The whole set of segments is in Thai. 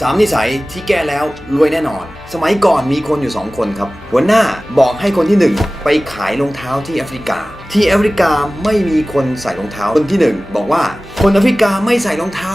สามนิสัยที่แก้แล้วรวยแน่นอน สมัยก่อนมีคนอยู่ 2 คนครับ หัวหน้าบอกให้คนที่ 1 ไปขายรองเท้าที่แอฟริกา ที่แอฟริกาไม่มีคนใส่รองเท้า คนที่ 1 บอกว่าคนแอฟริกาไม่ใส่รองเท้า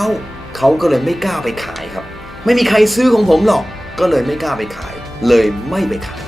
เขาก็เลยไม่กล้าไปขายครับ ไม่มีใครซื้อของผมหรอก ก็เลยไม่กล้าไปขาย เลยไม่ไปขาย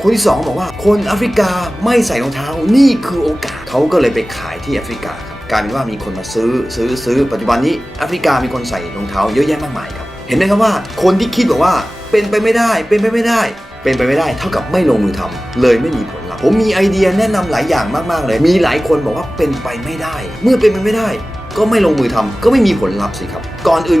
คนที่ 2 บอกว่าคนแอฟริกาไม่ใส่รองเท้านี่คือโอกาสเขาก็เลยไปขายที่แอฟริกาครับกลารเป็นว่ามีคนมาซื้อซื้อซื้อปัจจุบันนี้แอฟริกามีคนใส่รองเท้าเยอะแยะมากมายครับ เห็นไหมครับว่าคนที่คิดบอกว่าเป็นไปไม่ได้ เป็นไปไม่ได้ เป็นไปไม่ได้ เท่ากับไม่ลงมือทำเลยไม่มีผลลัพธ์ผมมีไอเดียแนะนำหลายอย่างมากๆเลย มีหลายคนบอกว่าเป็นไปไม่ได้ เมื่อเป็นไปไม่ได้ ก็ไม่ลงมือทำก็ไม่มีผลลัพธ์สิครับ ก่อนอื่น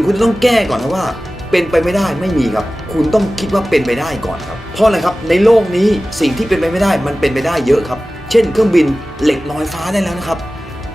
คุณจะต้องแก้ก่อนนะว่า เป็นไปไม่ได้ไม่มีครับ คุณต้องคิดว่าเป็นไปได้ก่อนครับ เพราะอะไรครับในโลกนี้สิ่งที่เป็นไปไม่ได้ มันเป็นไปได้เยอะครับ เช่น เครื่องบินเหล็กลอยฟ้าได้แล้วนะครับ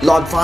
หลอดไฟ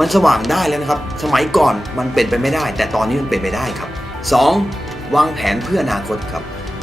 มันสว่างได้แล้วนะครับ สมัยก่อนมันเป็นไปไม่ได้ แต่ตอนนี้มันเป็นไปได้ครับ 2. วางแผนเพื่ออนาคตครับ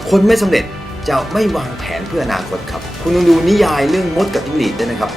คนไม่สำเร็จจะไม่วางแผนเพื่ออนาคตครับ คุณลองดูนิยายเรื่องมดกับจิ้งหรีดด้วยนะครับ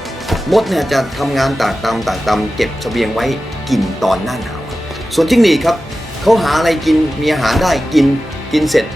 มดเนี่ยจะทำงานตากตำตากตำเก็บเสบียงไว้กินตอนหน้าหนาวครับ ส่วนจิ้งหรีดครับเขาหาอะไรกินมีอาหารได้กินกินเสร็จ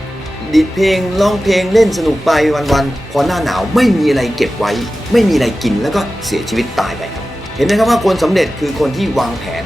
ดีดเพลงร้องเพลงเล่นสนุกไปวันๆพอหน้าหนาวไม่มีอะไรเก็บไว้ ไม่มีอะไรกินแล้วก็เสียชีวิตตายไปครับ เห็นไหมครับว่าคนสำเร็จคือคนที่วางแผน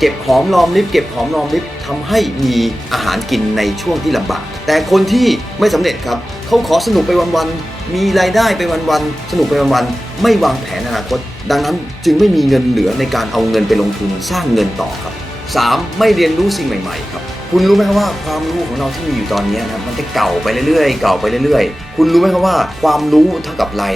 เก็บหอมรอมริบเก็บหอมรอมริบทำให้มีอาหารกินในช่วงที่ลำบาก แต่คนที่ไม่สำเร็จครับเขาขอสนุกไปวันๆมีรายได้ไปวันๆสนุกไปวันๆไม่วางแผนอนาคต ดังนั้นจึงไม่มีเงินเหลือในการเอาเงินไปลงทุนสร้างเงินต่อครับ 3. ไม่เรียนรู้สิ่งใหม่ๆครับคุณรู้ไหมครับว่าความรู้ของเราที่มีอยู่ตอนนี้นะครับมันจะเก่าไปเรื่อยๆ เก่าไปเรื่อยๆ คุณรู้ไหมครับว่าความรู้เท่ากับราย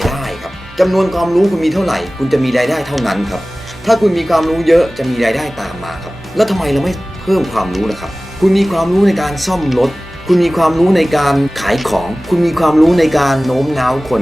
ได้ครับจำนวนความรู้คุณมีเท่าไหร่ คุณจะมีรายได้เท่านั้นครับ ถ้าคุณมีความรู้เยอะจะมีรายได้ตามมาครับ แล้วทำไมเราไม่เพิ่มความรู้ล่ะครับ คุณมีความรู้ในการซ่อมรถ คุณมีความรู้ในการขายของ คุณมีความรู้ในการโน้มน้าวคน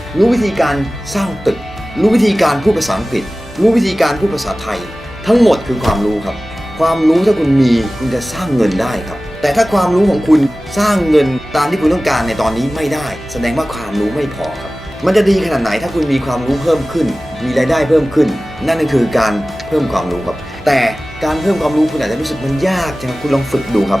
รู้วิธีการสร้างตึก รู้วิธีการพูดภาษาอังกฤษ รู้วิธีการพูดภาษาไทย ทั้งหมดคือความรู้ครับ ความรู้ถ้าคุณมีคุณจะสร้างเงินได้ครับ แต่ถ้าความรู้ของคุณสร้างเงินตามที่คุณต้องการในตอนนี้ไม่ได้ แสดงว่าความรู้ไม่พอครับ มันจะดีขนาดไหนถ้าคุณมีความรู้เพิ่มขึ้น มีรายได้เพิ่มขึ้น นั่นก็คือการเพิ่มความรู้ครับ แต่การเพิ่มความรู้คุณอาจจะรู้สึกมันยากจังคุณลองฝึกดูครับ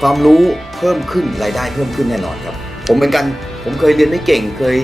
ความรู้เพิ่มขึ้นรายได้เพิ่มขึ้นแน่นอนครับ ผมเหมือนกันผมเคยเรียนไม่เก่งเคย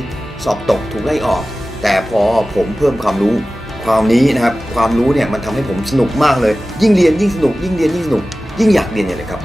สอบตกถูกไล่ออก แต่พอผมเพิ่มความรู้ ความนี้นะครับความรู้เนี่ยมันทำให้ผมสนุกมากเลย ยิ่งเรียนยิ่งสนุก ยิ่งเรียนยิ่งสนุก ยิ่งอยากเรียนเนี่ยเลยครับ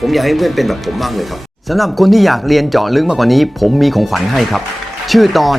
ผมอยากให้เพื่อนเป็นแบบผมมากเลยครับสำหรับคนที่อยากเรียนเจาะลึกมากกว่านี้ ผมมีของขวัญให้ครับ ชื่อตอน